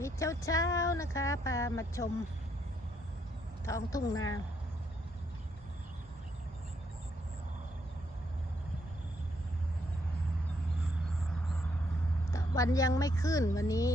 นี่เช้าเช้าๆนะคะพามาชม ท้องทุ่งนาตะวันยังไม่ขึ้นวันนี้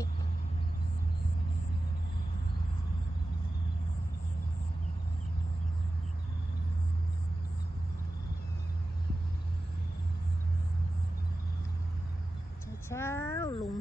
เช้าๆลุง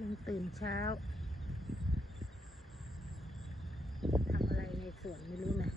ลุงตื่นเช้าทำอะไรในสวนไม่รู้นะ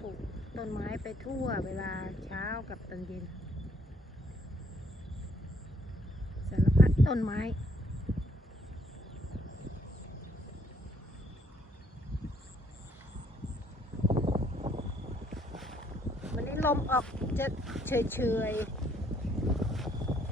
ปลูกต้นไม้ไปทั่วเวลาเช้ากับตอนเย็นสารพัดต้นไม้วันนี้ลมออกจะเฉย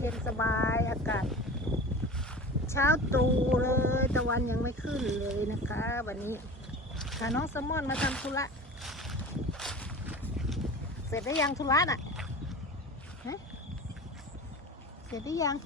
ย็นสบายอากาศ เช้าตรู่เลยตะวันยังไม่ขึ้นเลยนะคะ วันนี้พาน้องแซลมอนมาทำธุระเสร็จได้ยังธุระน่ะเสร็จได้ยัง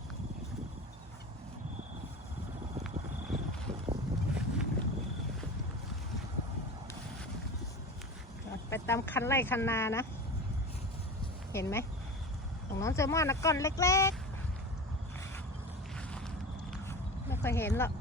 ไปตามคันไร่คันนานะ เห็นไหมของน้องแซลมอนนะก้อนเล็ก ๆ ไม่ เคยเห็นหรอก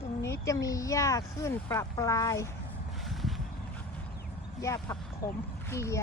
ตรงนี้จะมีหญ้าขึ้นประปรายหญ้าผักขมเกีย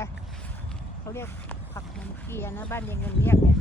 เขาเรียกผักขมเกียนะบ้านยังเงินเรียกเนี่ย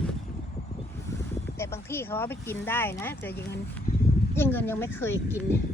แต่บางที่เขาเอาไปกินได้นะแต่ยังเงินยังเงินยังไม่เคยกินเนี่ย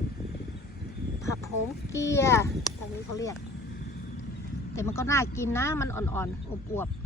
ผักโขมเกียร์ทางนี้เขาเรียก แต่มันก็น่ากินนะ มันอ่อนๆอวบๆ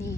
นี่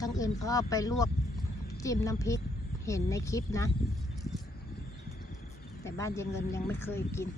ทั้งอื่นเขาเอาไปลวกจิ้มน้ำพริกเห็นในคลิปนะ แต่บ้านยังเงินยังไม่เคยกิน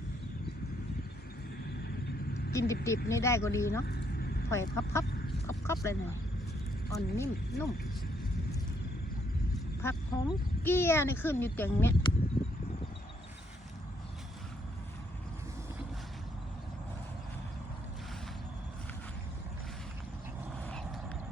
กินดิบๆนี่ได้ก็ดีเนาะหอยพับพับพับพับๆเลยเนี่ยอ่อนนิ่มนุ่ม ผักหอมเกียนี่ขึ้นอยู่เตียงเนี้ย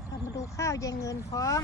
เรามาดูข้าวยายเงินพร้อม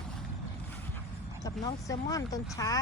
กับน้องแซลมอนตอนเช้า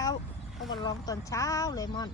เขามาลองตอนเช้าเลยมอน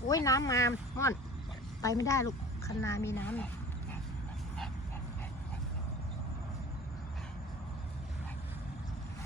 โอ้ยน้ำมามมอน ไปไม่ได้ลูกคันนามีน้ำเนี่ย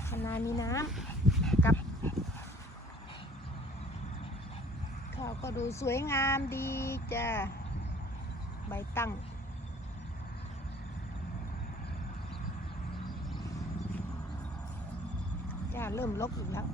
คันนามีน้ำ ข้าวก็ดูสวยงามดีจ้ะ ใบตั้ง จ้าเริ่มลกอีกแล้ว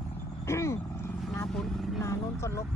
นาปุนนาโน้นก็ลก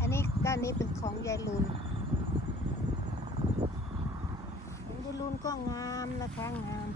อันนี้ด้านนี้เป็นของยายลุนของยายลุนก็งามนะคะงาม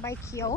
ใบเขียว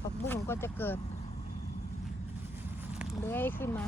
ผักบุ้งก็จะเกิดเลื้อยขึ้นมา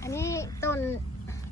อันนี้ต้น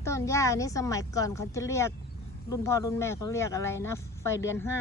ต้นหญ้านี่สมัยก่อนเขาจะเรียกรุ่นพ่อรุ่นแม่เขาเรียกอะไรนะ ฟเดือนห้า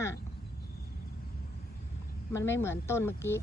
มันไม่เหมือนต้นเมื่อกี้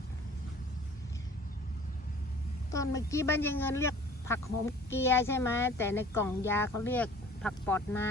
ต้นเมื่อกี้บ้านยังเงินเรียกผักโหมเกียใช่ไหมแต่ในกล่องยาเขาเรียกผักปอดนา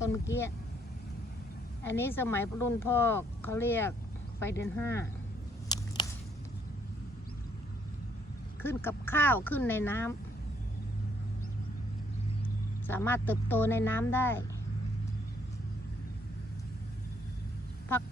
ต้นเมื่อกี้ อันนี้สมัยรุ่นพ่อเขาเรียกไฟเดือนห้า ขึ้นกับข้าวขึ้นในน้ำสามารถเติบโตในน้ำได้ พัก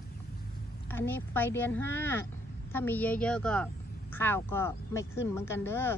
อันนี้ไฟเดือนห้า ถ้ามีเยอะๆก็ข้าวก็ไม่ขึ้นเหมือนกันเด้อ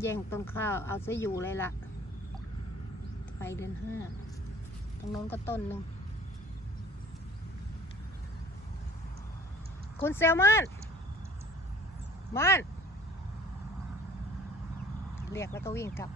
แย่งต้นข้าวเอาซะอยู่เลยล่ะไฟเดือนห้า ตรงโน้นก็ต้นหนึ่ง คุณเซลมอนมอนเรียกแล้วก็วิ่งกลับ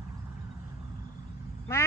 มา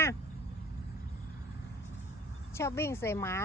ชอบวิ่งใส่หมา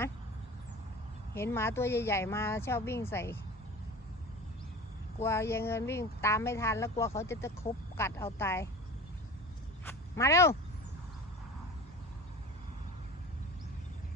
เห็นหมาตัวใหญ่ๆมาชอบวิ่งใส่ กลัวยายเงินวิ่งตามไม่ทันแล้วกลัวเขาจะตะคบกัดเอาตาย มาเร็ว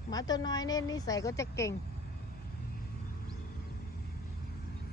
หมาตัวน้อยเนี่ยนิสัยก็จะเก่ง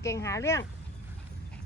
เก่งหาเรื่อง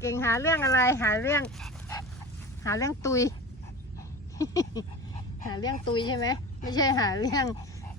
เก่งหาเรื่องอะไร หาเรื่อง หาเรื่องตุย หาเรื่องตุยใช่ไหมไม่ใช่หาเรื่อง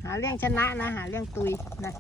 หาเรื่องชนะนะ หาเรื่องตุยนะ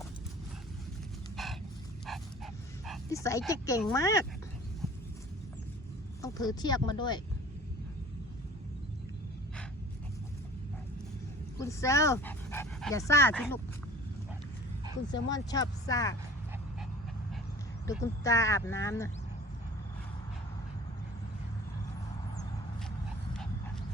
นิสัยจะเก่งมาก ต้องถือเชือกมาด้วย คุณเซลอย่าซ่าสิลูก คุณแซลมอนชอบซ่าดูคุณตาอาบน้ำนะ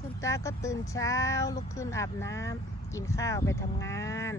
คุณตาก็ตื่นเช้าลุกขึ้นอาบน้ำกินข้าวไปทำงาน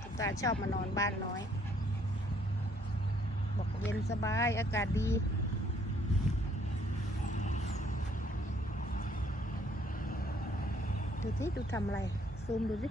คุณ ตาชอบมานอนบ้านน้อย บอกเย็นสบายอากาศดีดูสิดูทำอะไร ซูมดูสิ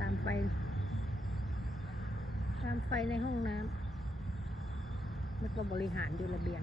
ตามไฟ ตามไฟในห้องน้ำแล้วก็บริหารอยู่ระเบียง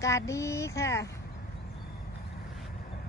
ากาศดีค่ะ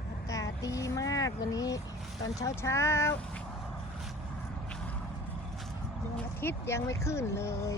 อากาศดีมากวันนี้ตอนเช้าเช้าดวงอาทิตย์ยังไม่ขึ้นเลย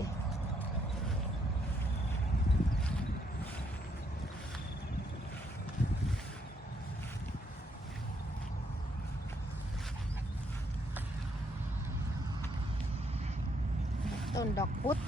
ต้นดอกพุธ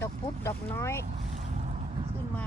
ดอกพุธดอกน้อย ขึ้นมา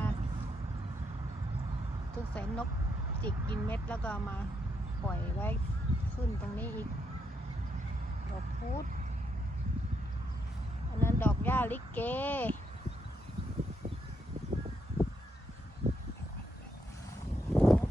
ทุกแสนนกจิกกินเม็ดแล้วก็มาปล่อยไว้ขึ้นตรงนี้อีก ดอกพุธอันนั้นดอกหญ้าลิเก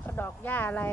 ก็ดอกหญ้าอะไร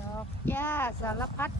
ดอกหญ้าสารพัด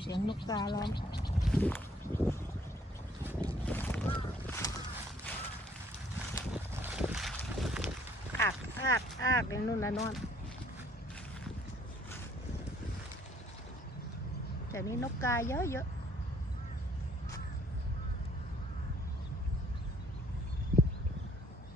เสียง นกการ้องอากอากอากอย่างนู้นละนอนแต่นี้นกกาเยอะเยอะ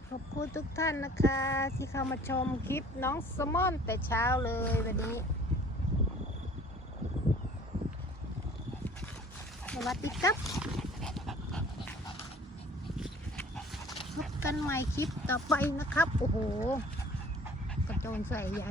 ขอบคุณทุกท่านนะคะ ที่เข้ามาชมคลิปน้องสมอนแต่เช้าเลยวันนี้ วัสดีครับ พบกันใหม่คลิปต่อไปนะครับ โอ้โห กระโจนใส่ใหญ่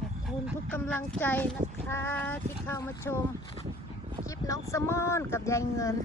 ขอบคุณทุกกำลังใจนะคะ ที่เข้ามาชม คลิปน้องสมอนกับยายเงิน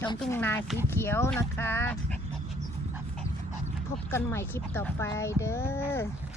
ชมทุ่งนาสีเขียวนะคะ พบกันใหม่คลิปต่อไปเด้อ